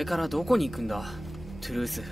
これからどこに行くんだ？トゥルース。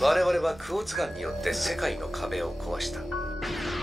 我々はクオーツガンによって世界の壁を壊した。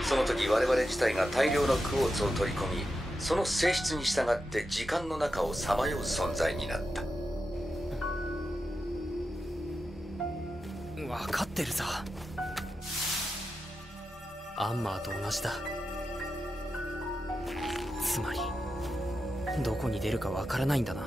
その時我々自体が大量のクオーツを取り込みその性質に従って時間の中をさまよう存在になった。分かってるさ。アンマーと同じだ。つまりどこに出るかわからないんだな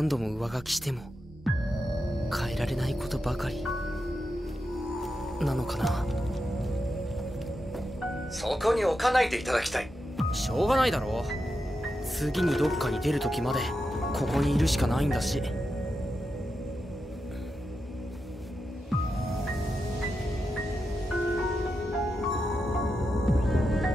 何度も上書きしても変えられないことばかりなのかな。そこに置かないでいただきたい。しょうがないだろ次にどっかに出る時までここにいるしかないんだし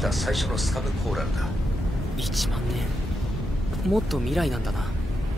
た最初のスカブコーラルだ。1万年。もっと未来なんだな。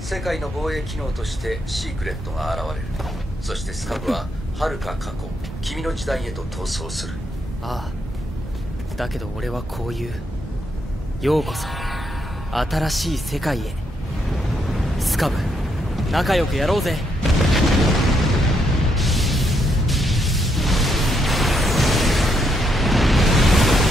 世界の防衛機能としてシークレットが現れる。そしてスカブは遥か過去君の時代へと逃走する。ああ。だけど俺はこういうようこそ新しい世界へ。スカブ仲良くやろうぜ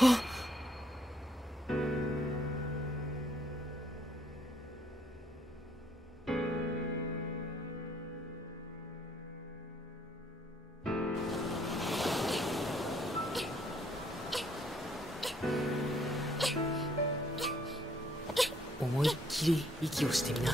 思いっきり息をしてみな。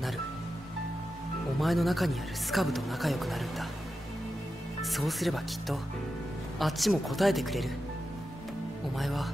なる。お前の中にあるスカブと仲良くなるんだ。そうすればきっとあっちも答えてくれる。お前は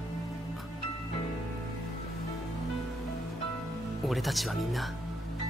俺たちはみんな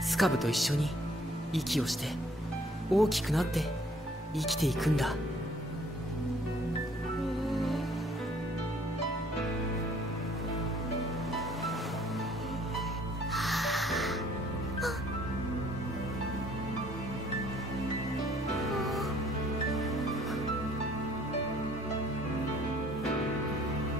スカブと一緒に息をして大きくなって生きていくんだ。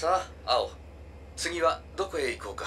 さあ青次はどこへ行こうか。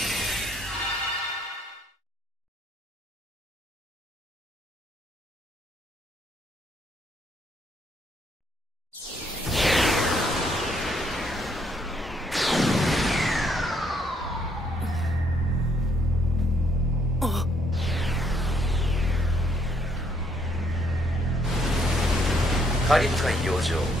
カリブ海洋上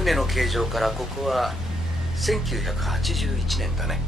船の形状からここは1981年だね。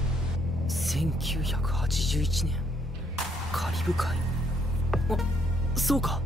1981年。カリブ海。あそうか。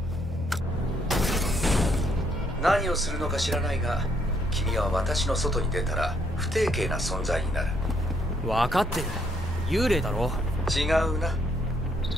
何をするのか知らないが君は私の外に出たら不定形な存在になる。分かってる。幽霊だろ。違うな。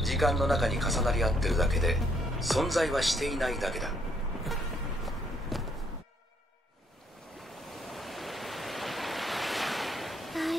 時間の中に重なり合ってるだけで存在はしていないだけだ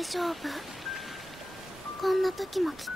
大丈夫。こんな時もきっと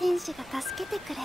天使が助けてくれる、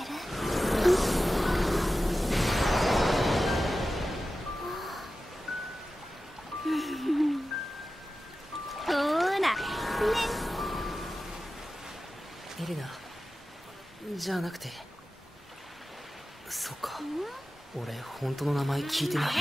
ほらね。エレナじゃなくて。そっか。俺本当の名前聞いてない。え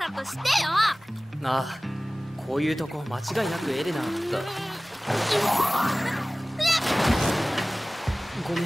さっさとしてよ。ああこういうとこ間違いなくエレナだごめん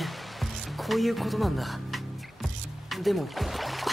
こういうことなんだ。でも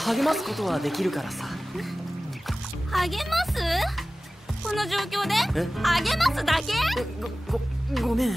励ますことはできるからさ。励ます？この状況で？え？励ますだけ？えごごごめん。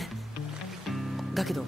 だけど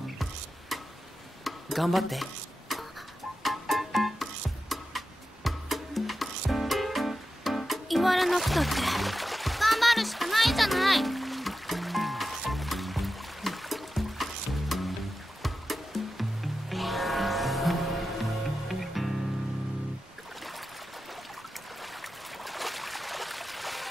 頑張って。言われなくたって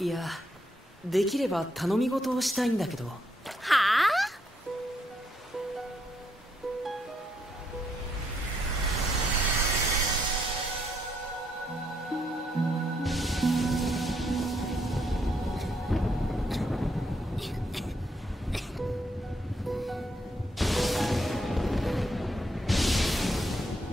いやできれば頼み事をしたいんだけど。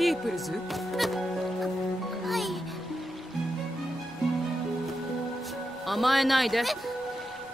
ピープルズ？はい甘えないで。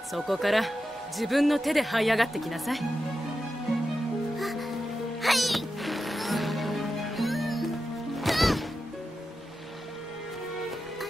そこから自分の手で這い上がってきなさい。はい。あ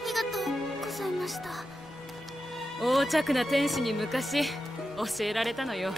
りがとうございました。横着な天使に昔教えられたのよ。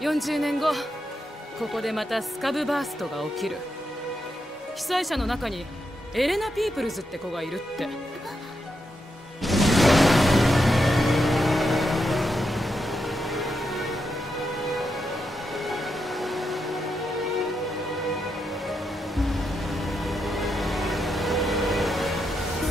40年後ここでまたスカブバーストが起きる被災者の中にエレナ・ピープルズって子がいるって。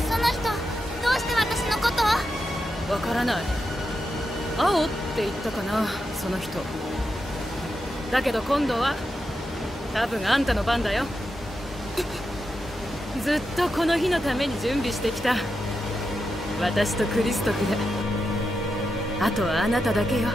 その人どうして私のことを？わからない。青って言ったかなその人。だけど今度は多分あんたの番だよずっとこの日のために準備してきた。私とクリストフで。あとはあなただけよ。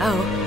青。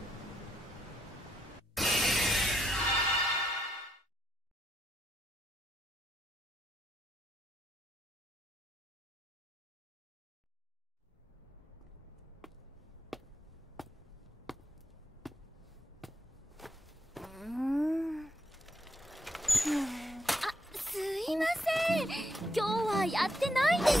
今日はやってないです。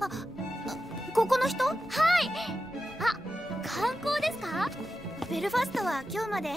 あここの人？はい。あ観光ですか？ベルファストは今日まで。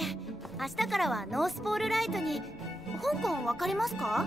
明日からはノースポールライトに香港わかりますか？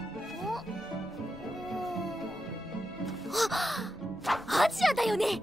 あアジアだよね。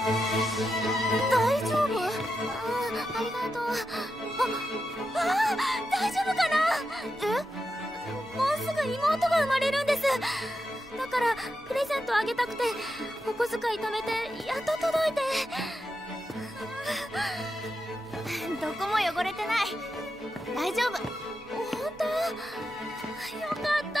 どこも汚れてな？い大丈夫。本当？よかった。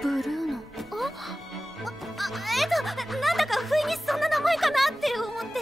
ブルーノ。あ？あ？えっとなんだか不意にそんな名前かなって思って。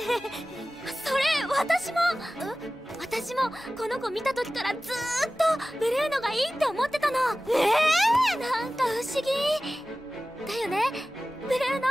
それ私も。私もこの子見た時からずっとブルーノがいいって思ってたの。ええー、なんか不思議。だよね。ブルーノ。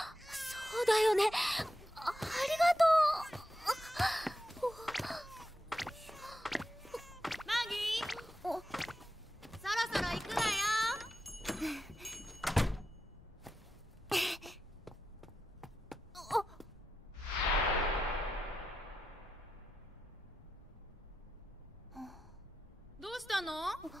今行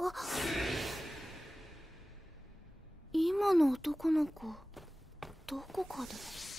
くあ今の男の子どこかで。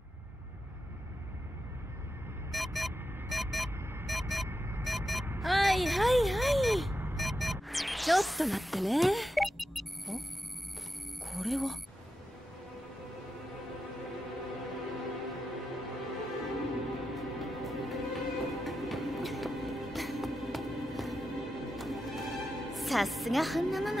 さすがハンナママ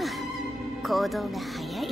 行動が早い。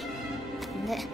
で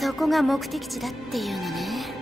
そこが目的地だっていうのね。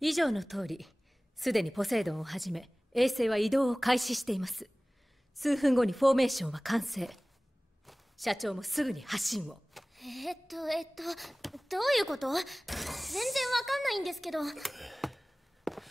以上の通りすでにポセイドンをはじめ衛星は移動を開始しています。数分後にフォーメーションは完成。社長もすぐに発信を。えっとえっとどういうこと？全然わかんないんですけど。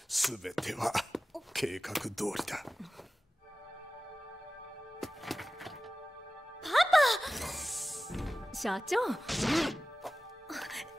すべては計画通りだ。社長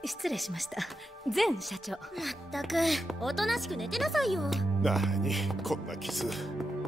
失礼しました。前社長。まったくおとなしく寝てなさいよ。なにこんな傷。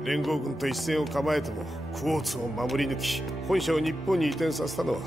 連合軍と一戦を構えてもクォーツを守り抜き本社を日本に移転させたのは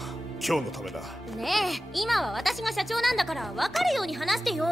今日のためだ。ねえ今は私が社長なんだから分かるように話してよ。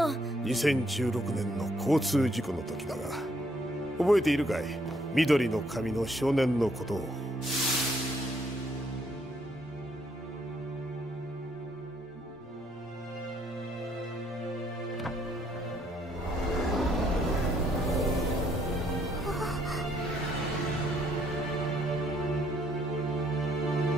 2016年の交通事故の時だが覚えているかい？緑の髪の少年のことを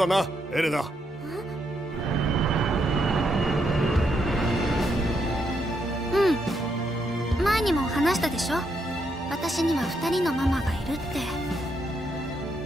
だなエレナ。うん。前にも話したでしょ？私には2人のママがいるって。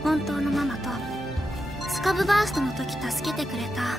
本当のママとスカブバーストの時助けてくれた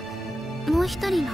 もう一人の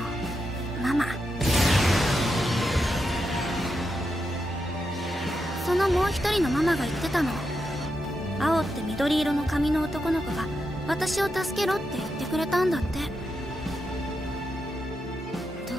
ママ。そのもう一人のママが言ってたの。青って緑色の髪の男の子が私を助けろって言ってくれたんだって。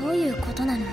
どういうことなの？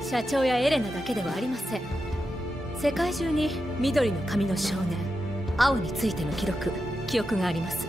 社長やエレナだけではありません。世界中に緑の髪の少年青についての記録記憶があります。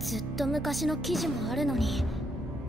ずっと昔の記事もあるのに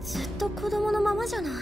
ずっと子供のままじゃない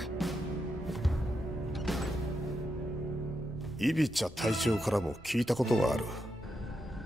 イビチャ隊長からも聞いたことがある。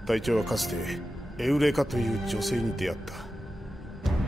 隊長はかつてエウレカという女性に出会った。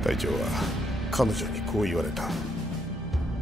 隊長は彼女にこう言われた。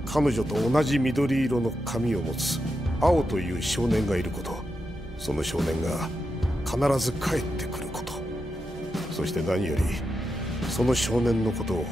彼女と同じ緑色の髪を持つ青という少年がいること。その少年が必ず帰ってくること。そして何よりその少年のことを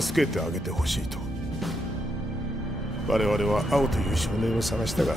助けてあげてほしいと。我々は青という少年を探したが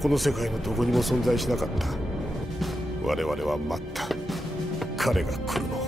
この世界のどこにも存在しなかった。我々は待った。彼が来るの。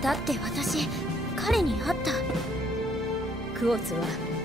だって私彼に会った。クォーツは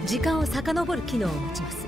時間を遡る機能を持ちます。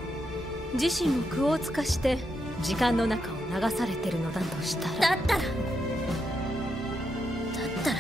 自身もクォーツ化して時間の中を流されてるのだとしたら。だったらだったら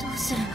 どうするの？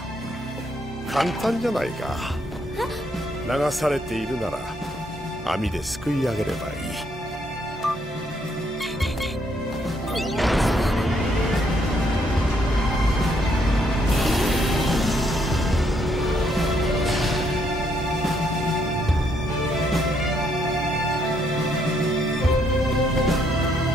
簡単じゃないか。流されているなら網ですくい上げればいい。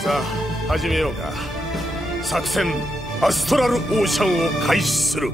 さあ始めようか。作戦アストラルオーシャンを開始する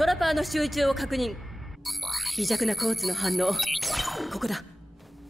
トラパーの集中を確認。微弱なクォーツの反応。ここだ。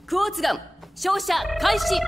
クォーツガン照射開始。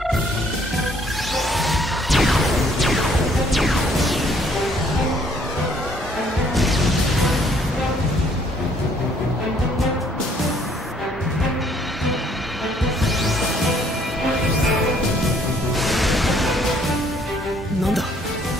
なんだ？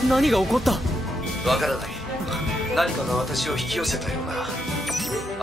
何が起こった？わからない何かが私を引き寄せたような。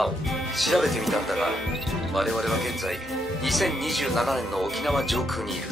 青調べてみたんだが我々は現在2027年の沖縄上空にいる。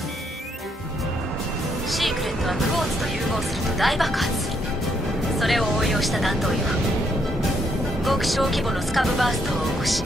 シークレットはクォーツと融合すると大爆発する。それを応用した弾頭よ。ごく小規模のスカブバーストを起こし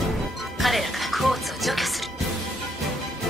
彼らからクォーツを除去する。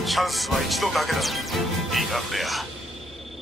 チャンスは一度だけだ。いいかフレア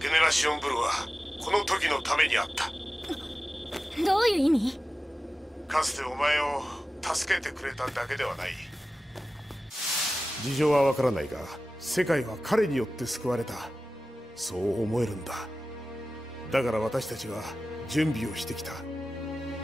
ゲネラシオンブルはこの時のためにあったどういう意味？かつてお前を助けてくれただけではない。事情はわからないが世界は彼によって救われた。そう思えるんだ。だから私たちは準備をしてきた。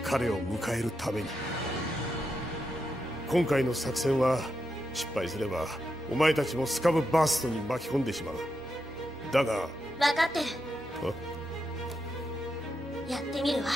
彼を迎えるために。今回の作戦は失敗すればお前たちもスカブバーストに巻き込んでしまう。だが分かってる。あ？やってみるわ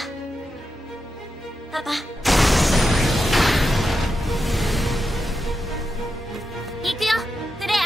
パパ。行くよフレア。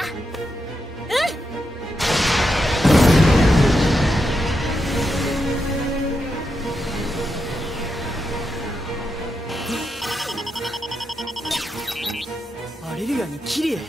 うん。アレリアにキリエ。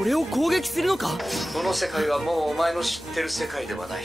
俺を攻撃するのか？この世界はもうお前の知ってる世界ではない。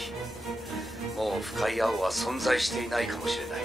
もう深い青は存在していないかもしれない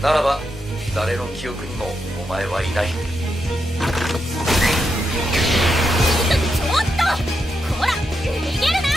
ならば誰の記憶にもお前はいない。ちょっとこら逃げるな！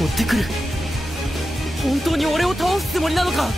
追ってくる。本当に俺を倒すつもりなのか？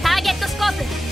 ターゲットスコープ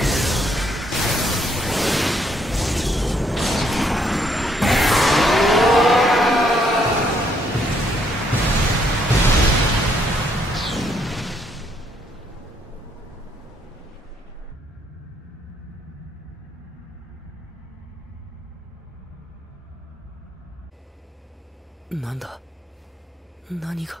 何が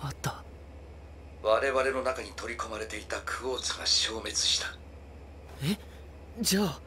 あった？我々の中に取り込まれていたクォーツが消滅した。え？じゃあ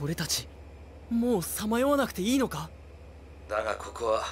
俺たちもうさまよわなくていいのか？だがここは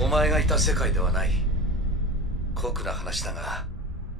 お前がいた世界ではない。酷な話だが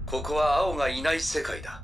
ここは青がいない世界だ。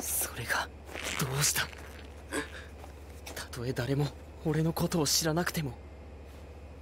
それがどうした？たとえ誰も俺のことを知らなくても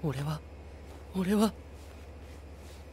俺は俺は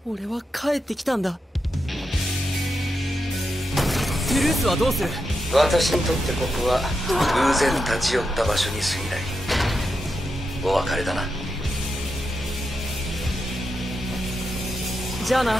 俺は帰ってきたんだ。ルースはどうする？私にとってここは偶然立ち寄った場所に過ぎない。お別れだな。じゃあな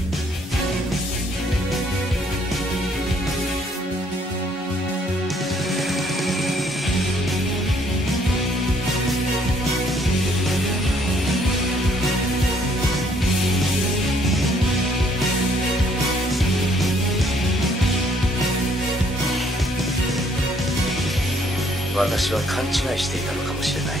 私は勘違いしていたのかもしれない。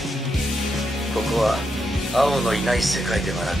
ここは青のいない世界ではなく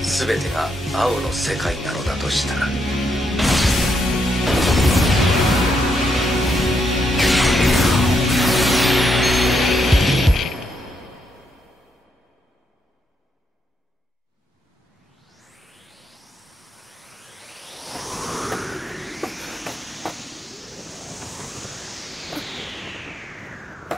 全てが青の世界なのだとしたら。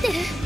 てる。